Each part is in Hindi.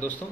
दोस्तों,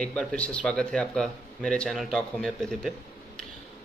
एक बार फिर से स्वागत है आपका मेरे चैनल टॉक होम्योपैथी पे।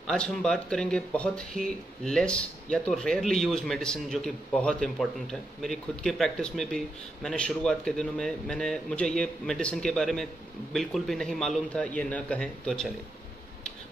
आज हम बात करेंगे बहुत ही लेस या तो रेयरली यूज़ मेडिसिन जो कि बहुत इंपॉर्टेंट है। मेरी खुद की प्रैक्टिस में भी मैंने शुरुआत के दिनों में मैंने, मुझे ये मेडिसिन के बारे में बिल्कुल भी नहीं मालूम था, ये न कहें तो चले।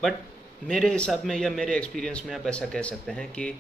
बट मेरे हिसाब में या मेरे एक्सपीरियंस में आप ऐसा कह सकते हैं कि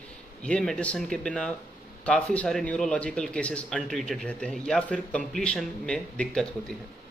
ये मेडिसिन के बिना काफ़ी सारे न्यूरोलॉजिकल केसेस अनट्रीटेड रहते हैं या फिर कंप्लीशन में दिक्कत होती है।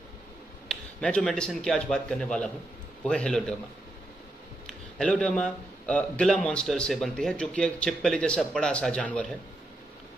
मैं जो मेडिसिन की आज बात करने वाला हूँ, वो है हेलोडर्मा हेलोडर्मा गिला मॉन्स्टर से बनती है, जो कि एक चिपकली जैसा बड़ा सा जानवर है।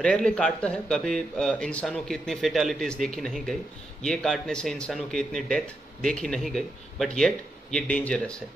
रेयरली काटता है, कभी इंसानों की इतनी फेटेलिटीज देखी नहीं गई। ये काटने से इंसानों की इतनी डेथ देखी नहीं गई बट येट ये डेंजरस है।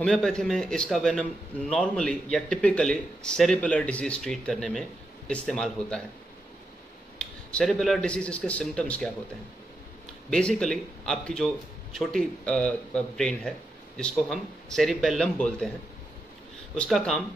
होम्योपैथी में इसका वेनम नॉर्मली या टिपिकली सेरिबुलर डिज़ीज़ ट्रीट करने में इस्तेमाल होता है। सेरिबुलर डिज़ीज़ इसके सिम्टम्स क्या होते हैं? बेसिकली आपकी जो छोटी ब्रेन है, जिसको हम सेरिबेलम बोलते हैं, उसका काम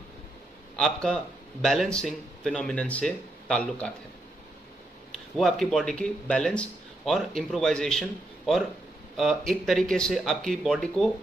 आपका बैलेंसिंग फिनोमिनन से ताल्लुकात है। वो आपकी बॉडी की बैलेंस और इम्प्रोवाइजेशन और एक तरीके से आपकी बॉडी को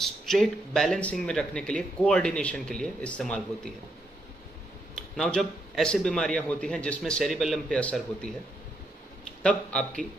स्ट्रेट बैलेंसिंग में रखने के लिए कोऑर्डिनेशन के लिए इस्तेमाल होती है। नाउ जब ऐसी बीमारियाँ होती हैं जिसमें सेरिबेलम पे असर होती है, तब आपकी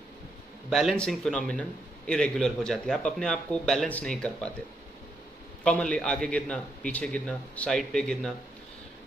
बैलेंसिंग फिनोमिनन इरेगुलर हो जाती है। आप अपने आप को बैलेंस नहीं कर पाते। कॉमनली आगे गिरना, पीछे गिरना साइड पे गिरना,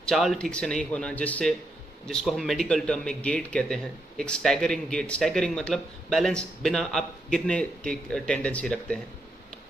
चाल ठीक से नहीं होना, जिससे, जिसको हम मेडिकल टर्म में गेट कहते हैं, एक स्टैगरिंग गेट स्टैगरिंग मतलब बैलेंस बिना आप गिरने की टेंडेंसी रखते हैं।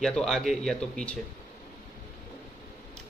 या तो आगे, या तो पीछे।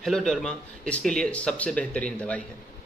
हेलोडर्मा इसके लिए सबसे बेहतरीन दवाई है।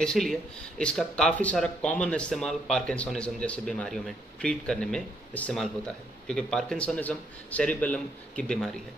इसीलिए इसका काफ़ी सारा कॉमन इस्तेमाल पार्किंसोनिज्म जैसे बीमारियों में ट्रीट करने में इस्तेमाल होता है, क्योंकि पार्किंसोनिज्म सेरिबेलम की बीमारी है,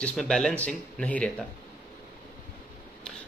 जिसमें बैलेंसिंग नहीं रहता।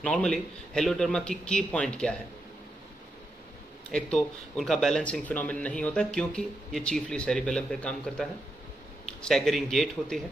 नॉर्मली हेलोडर्मा की की पॉइंट क्या है? एक तो उनका बैलेंसिंग फिनोमिन नहीं होता, क्योंकि ये चीफली सेरिबेलम पे काम करता है स्टैगरिंग गेट होती है।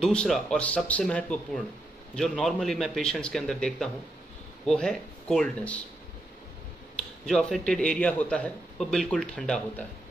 दूसरा और सबसे महत्वपूर्ण, जो नॉर्मली मैं पेशेंट्स के अंदर देखता हूँ वो है कोल्डनेस जो अफेक्टेड एरिया होता है, वो बिल्कुल ठंडा होता है।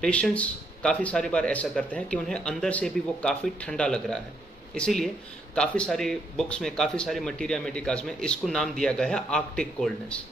पेशेंट्स काफ़ी सारी बार ऐसा करते हैं कि उन्हें अंदर से भी वो काफ़ी ठंडा लग रहा है। इसीलिए काफ़ी सारे बुक्स में, काफ़ी सारे मटीरिया मेडिकाज में इसको नाम दिया गया है आर्कटिक कोल्डनेस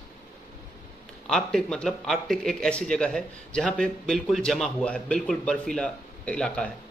आर्कटिक मतलब आर्कटिक एक ऐसी जगह है जहाँ पे बिल्कुल जमा हुआ है, बिल्कुल बर्फीला इलाका है।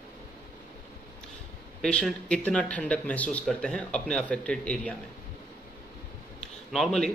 पेशेंट इतना ठंडक महसूस करते हैं अपने अफेक्टेड एरिया में। नॉर्मली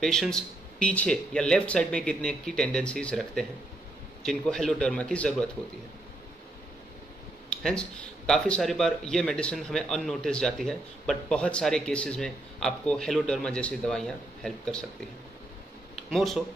पेशेंट्स पीछे या लेफ़्ट साइड में गिरने की टेंडेंसीज रखते हैं, जिनको हेलोडर्मा की ज़रूरत होती है। हेंस काफ़ी सारी बार ये मेडिसिन हमें अननोटिस जाती है बट बहुत सारे केसेस में आपको हेलोडर्मा जैसी दवाइयाँ हेल्प कर सकती हैं। मोर सो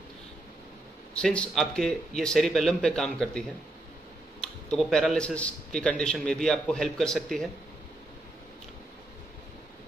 सिंस आपके ये सेरिबेलम पे काम करती है तो वो पैरालिसिस की कंडीशन में भी आपको हेल्प कर सकती है।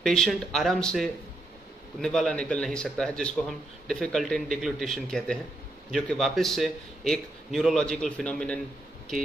पेशेंट आराम से निवाला निकल नहीं सकता है, जिसको हम डिफ़िकल्ट इन डिग्लूटेशन कहते हैं, जो कि वापस से एक न्यूरोलॉजिकल फिनोमिन की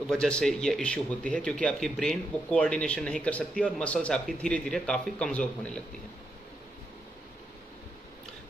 वजह से ये इश्यू होती है, क्योंकि आपकी ब्रेन वो कोऑर्डिनेशन नहीं कर सकती और मसल्स आपकी धीरे धीरे काफ़ी कमज़ोर होने लगती है।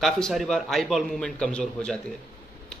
काफ़ी सारी बार आई बॉल मूवमेंट कमज़ोर हो जाती है।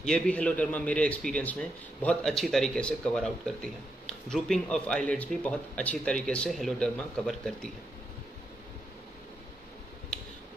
ये भी हेलोडर्मा मेरे एक्सपीरियंस में बहुत अच्छी तरीके से कवर आउट करती है। ड्रूपिंग ऑफ़ आईलेट्स भी बहुत अच्छी तरीके से हेलोडर्मा कवर करती है।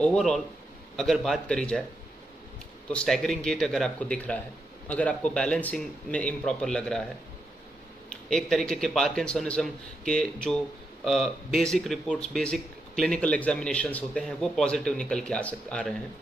ओवरऑल अगर बात करी जाए तो स्टैगरिंग गेट अगर आपको दिख रहा है, अगर आपको बैलेंसिंग में इम्प्रॉपर लग रहा है, एक तरीके के पार्किंसनिज्म के जो basic reports basic clinical examinations होते हैं, वो पॉजिटिव निकल के आ सक, आ रहे हैं।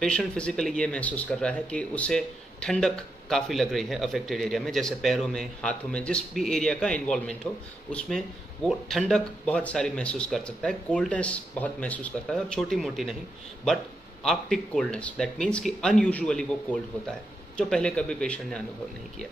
पेशेंट फिजिकली ये महसूस कर रहा है कि उसे ठंडक काफ़ी लग रही है अफेक्टेड एरिया में, जैसे पैरों में, हाथों में, जिस भी एरिया का इन्वॉल्वमेंट हो, उसमें वो ठंडक बहुत सारी महसूस कर सकता है कोल्डनेस बहुत महसूस करता है, और छोटी मोटी नहीं but arctic coldness that means कि अनयूजुअली वो कोल्ड होता है, जो पहले कभी पेशेंट ने अनुभव नहीं किया।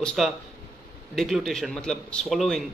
उसका डिक्लूटेशन मतलब swallowing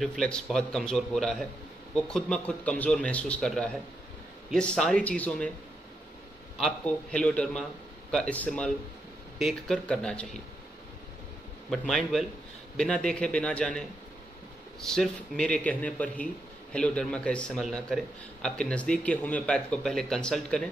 रिफ्लेक्स बहुत कमज़ोर हो रहा है, वो खुद ब खुद कमज़ोर महसूस कर रहा है, ये सारी चीज़ों में आपको हेलोडर्मा का इस्तेमाल देख कर करना चाहिए। बट माइंड वेल बिना देखे बिना जाने सिर्फ़ मेरे कहने पर ही हेलोडर्मा का इस्तेमाल ना करें। आपके नज़दीक के होम्योपैथ को पहले कंसल्ट करें।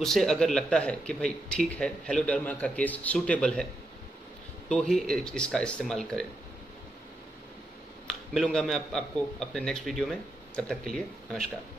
उसे अगर लगता है कि भाई ठीक है हेलोडर्मा का केस सूटेबल है तो ही इसका इस्तेमाल करें। मिलूँगा मैं आप, आपको अपने नेक्स्ट वीडियो में। तब तक के लिए नमस्कार।